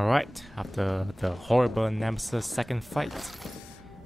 Alright, after the horrible Nemesis second fight,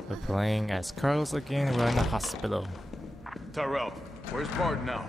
we're playing as Carlos again, we're in the hospital. Tyrell, where's Bard now?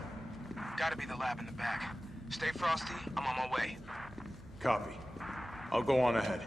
Gotta be the lab in the back. Stay frosty, I'm on my way. Copy. I'll go on ahead.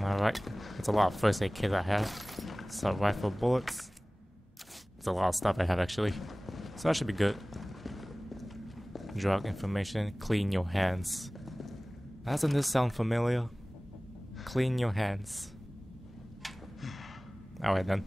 Alright, it's a lot of first aid kits I have. Some rifle bullets. It's a lot of stuff I have actually. So that should be good. Drug information, clean your hands. Doesn't this sound familiar? Clean your hands. Alright then.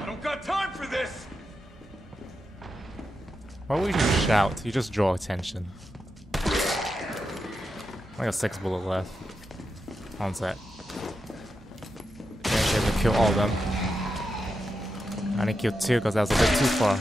I don't got time for this! Why would you shout? You just draw attention. I got six bullet left. On set. Can't able to kill all of them. I only killed two because that was a bit too far.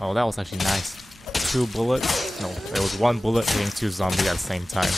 Oh, that was actually nice. Two bullets? No, it was one bullet hitting two zombies at the same time.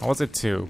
Or was it two?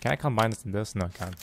Can I combine this and this? No, I can't.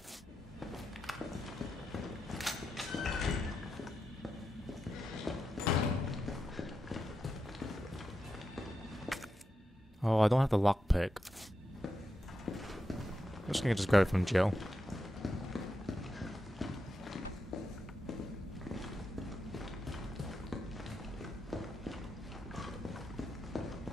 Oh, I don't have the lockpick. I'm just gonna just grab it from jail.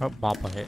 Oh, bobblehead.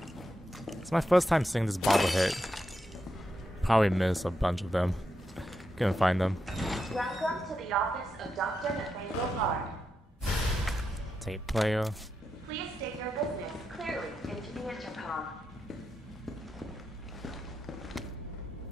It's my first time seeing this bobblehead. Probably miss a bunch of them. Couldn't find them. Welcome to the office of Dr. Nathaniel Bard. Tape player.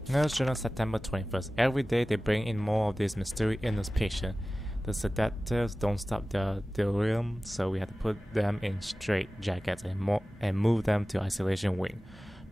Nurse Journal, September 21st. Every day they bring in more of these mysterious illness patients. The sedatives don't stop their delirium, so we had to put them in straight jackets and, mo- and move them to isolation wing.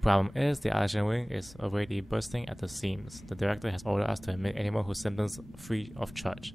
Problem is, the isolation wing is already bursting at the seams. The director has ordered us to admit anyone whose symptoms free of charge.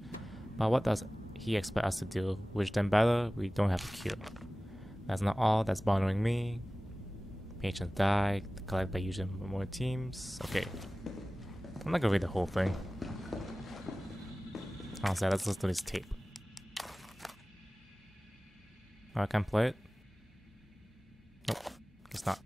But what does he expect us to do? Which then better, we don't have a cure. That's not all that's bothering me. Patients die, collect by using more teams. Okay. I'm not gonna read the whole thing. Honestly, let's listen to this tape. Oh, I can't play it? Nope. Guess not.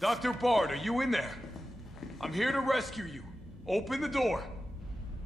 Dr. Bard, are you in there? I'm here to rescue you. Open the door.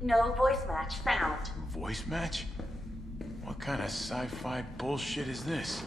No voice match found. Voice match? What kind of sci-fi bullshit is this?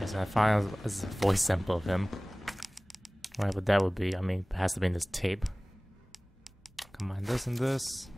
Guess I find a a voice sample of him. Right, but that would be, I mean, it has to be in this tape. Come on, this and this.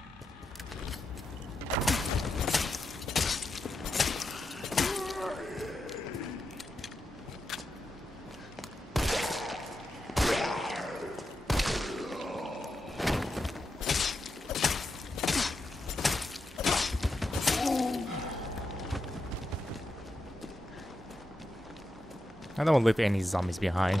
I don't want to leave any zombies behind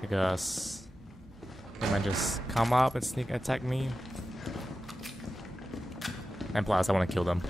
because they might just come up and sneak attack me. And plus, I want to kill them.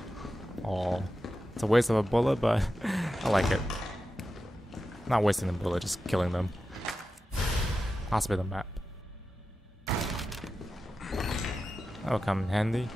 Oh, it's a waste of a bullet, but I like it. Not wasting a bullet, just killing them. Hospital map. That'll come in handy.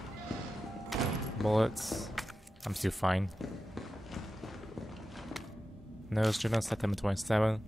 Bullets. I'm still fine. Nurse Journal, September 27.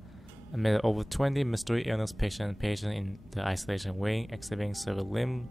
Amid over 20 mystery illness patient patient in the isolation wing exhibiting severe limb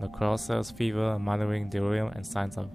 necrosis, fever, monitoring delirium, and signs of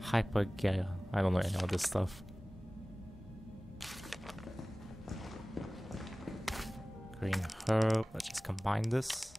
hypergaia. I don't know any of this stuff. Green herb. Let's just combine this.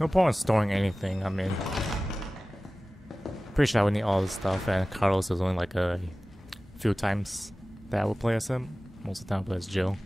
No point in storing anything, I mean... Pretty sure I would need all this stuff, and Carlos is only like a few times that I would play as him. Most of the time I play as Jill.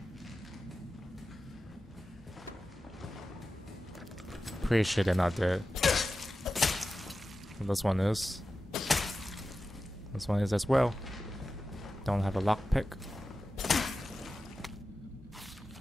Pretty sure they're not dead. And this one is. This one is as well. Don't have a lockpick.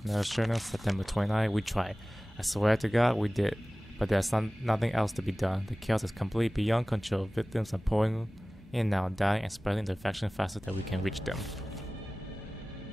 No enough, September 29. We tried. I swear to God, we did. But there's some, nothing else to be done. The chaos is completely beyond control. Victims are pouring in now, dying and spreading the infection faster than we can reach them.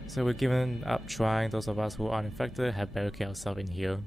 So we're giving up trying. Those of us who are infected have barricaded ourselves in here.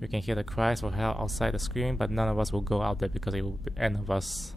We can hear the cries for help outside the screen, but none of us will go out there because it will be end of us.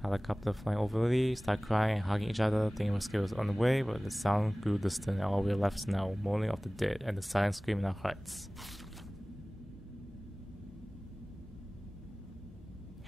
Helicopter flying over the start crying and hugging each other, thinking rescue was on the way, but the sound grew distant and all we are left is now moaning of the dead and the silent scream in our hearts.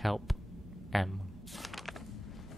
Help. M.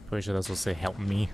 Pretty sure this will say help me.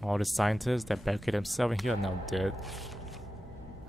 All the scientists that barricaded themselves in here are now dead.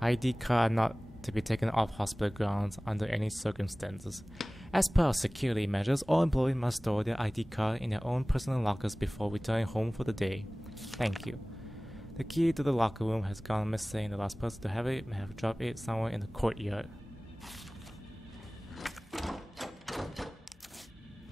ID card not to be taken off hospital grounds under any circumstances. As per our security measures, all employees must store their ID card in their own personal lockers before returning home for the day. Thank you. The key to the locker room has gone missing. The last person to have it may have dropped it somewhere in the courtyard.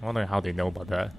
I'm wondering how they know about that.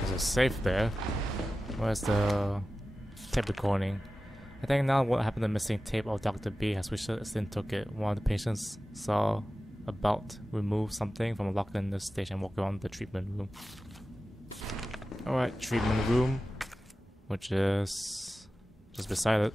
There's a safe there. Where's the tape recording? I think now what happened to the missing tape of Dr. B has Richardson took it. One of the patients saw a belt remove something from a locker in the station and walk around the treatment room. Alright, treatment room, which is just beside it.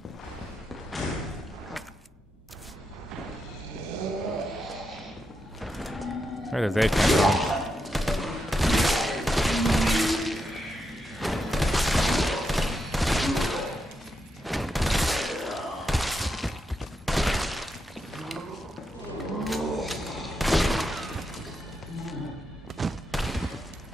Where did they come from?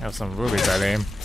Have some really bad aim.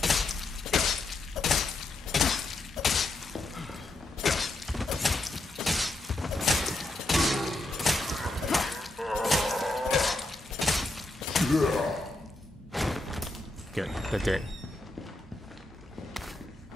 They're dead.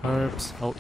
Herbs. Oh.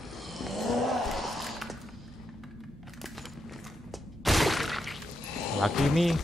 Lucky me.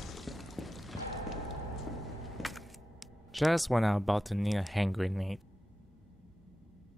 Just when I'm about to need a hand grenade.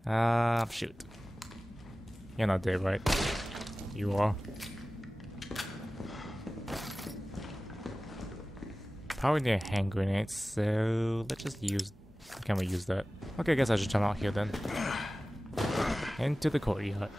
Ah, shoot. You're not dead, right? You are. Probably need a hand grenade, so let's just use. Can we use that? Okay, I guess I should jump out here then. Into the courtyard.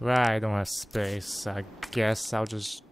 Right, I don't have space. I guess I'll just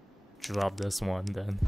drop this one then.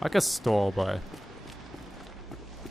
I could store, but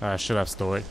uh, I should have stored.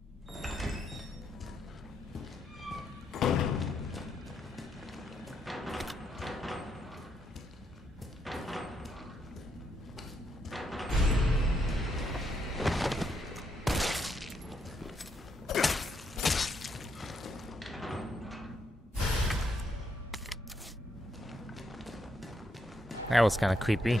That was kind of creepy.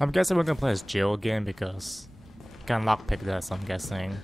I'm guessing we're gonna play as Jill again because can lockpick that, so I'm guessing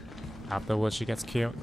afterwards she gets killed.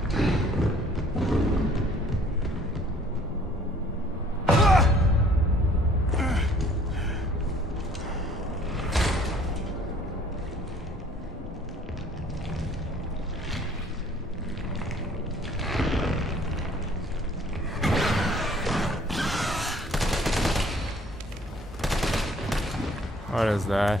Is?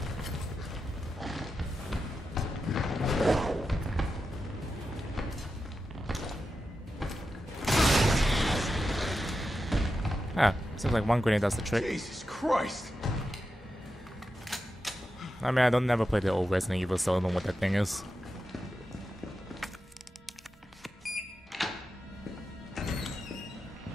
Ah, Seems like one grenade does the trick. Jesus Christ! I mean, I don't never play the old Resident Evil, so I don't know what that thing is.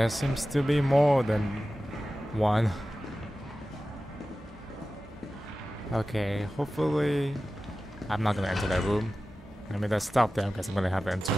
There seems to be more than one. Okay, hopefully I'm not gonna enter that room. I mean, let's stop them because I'm gonna have to enter.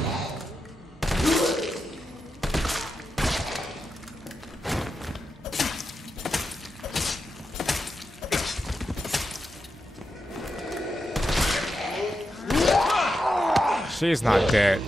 She's not dead.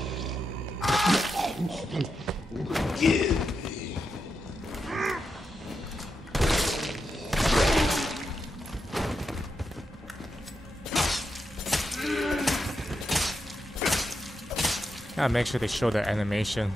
Gotta make sure they show the animation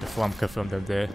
before I'm they're dead.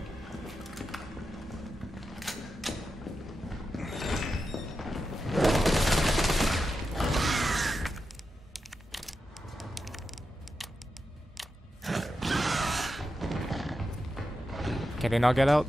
Can they not get out?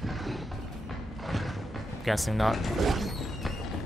Guessing not.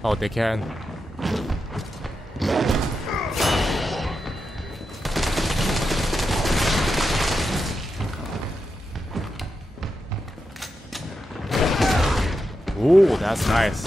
Oh, they can. Ooh, that's nice.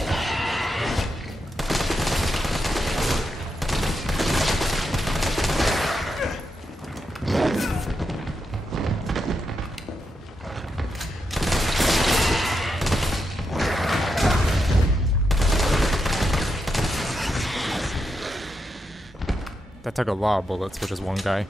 That took a lot of bullets for just one guy. I'm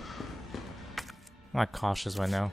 not cautious right now.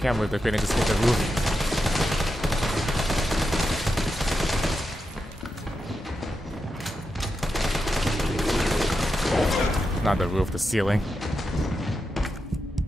Can't believe the grenade just hit the roof. Not the roof, the ceiling.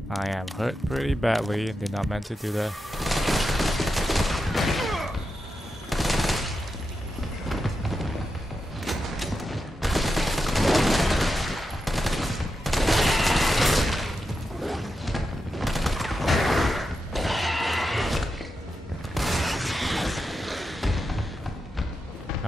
I am hurt pretty badly. Did not meant to do that.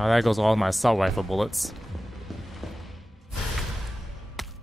Now there goes all my assault rifle bullets.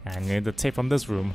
I need the tape from this room.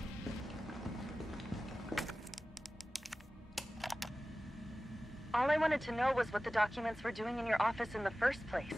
All I wanted to know was what the documents were doing in your office in the first place.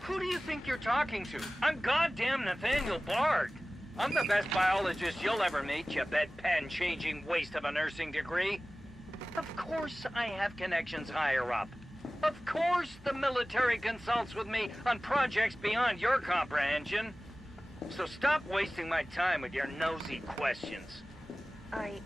Who do you think you're talking to? I'm goddamn Nathaniel Bard. I'm the best biologist you'll ever meet, you bedpan-changing waste of a nursing degree. Of course I have connections higher up. Of course the military consults with me on projects beyond your comprehension. So stop wasting my time with your nosy questions. I...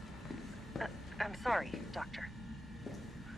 Uh, I'm sorry, Doctor.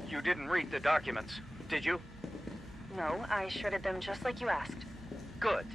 You didn't read the documents, did you? No, I shredded them just like you asked. Good.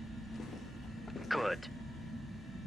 Good.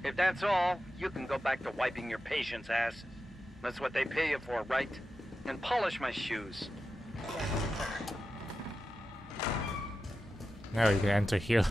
If that's all, you can go back to wiping your patient's asses. That's what they pay you for, right? And polish my shoes. Now you can enter here.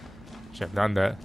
Should have done that.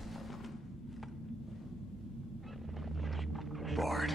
Bard.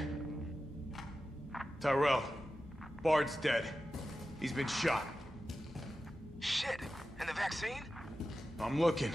Tyrell. Bard's dead. He's been shot. Shit. And the vaccine? I'm looking.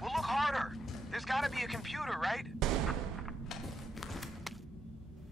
Well, look harder. There's gotta be a computer, right?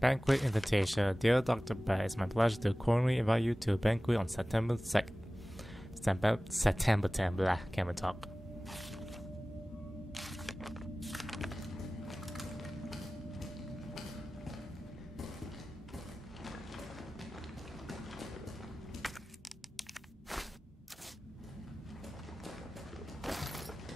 Banquet invitation. Dear Dr. Bear, it's my pleasure to cordially invite you to a banquet on September 2nd. September, September 10, blah, can't even talk.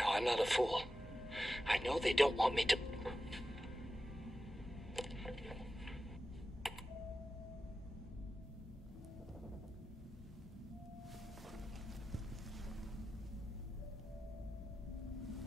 No, I'm not a fool. I know they don't want me to.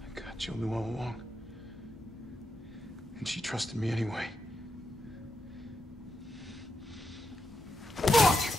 I got Jill knew all along. And she trusted me anyway. Fuck!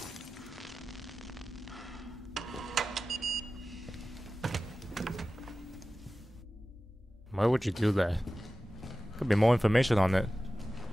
Why would you do that? Could be more information on it.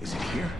Is it here?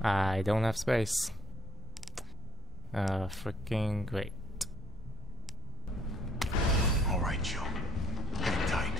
I don't have space. Uh, freaking great. All right, Jill. Hang tight.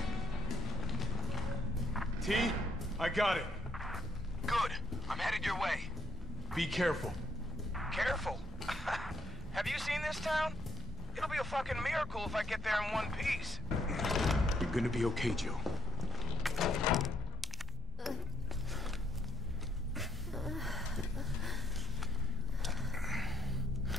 T, I got it. Good. I'm headed your way. Be careful. Careful. Have you seen this town? It'll be a fucking miracle if I get there in one piece. You're gonna be okay, Jill.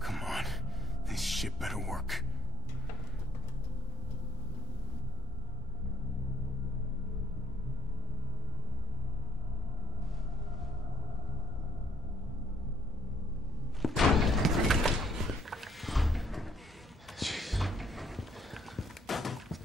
Come on. This shit better work.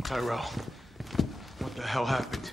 Tyrell, what the hell happened?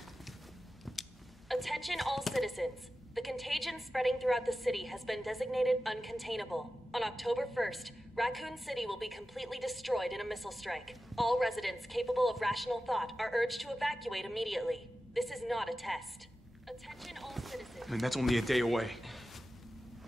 Attention all citizens. The contagion spreading throughout the city has been designated uncontainable. On October 1st, Raccoon City will be completely destroyed in a missile strike. All residents capable of rational thought are urged to evacuate immediately. This is not a test. Attention all citizens. I mean, that's only a day away.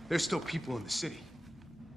There's still people in the city.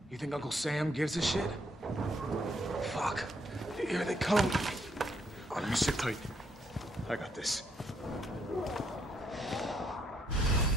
You think Uncle Sam gives a shit? Fuck. Here they come. Oh, you sit tight. I got this.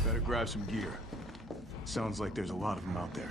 Better grab some gear. Sounds like there's a lot of them out there.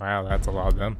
Wow, that's a lot of them.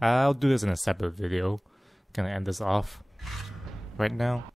I'll do this in a separate video. Gonna end this off right now.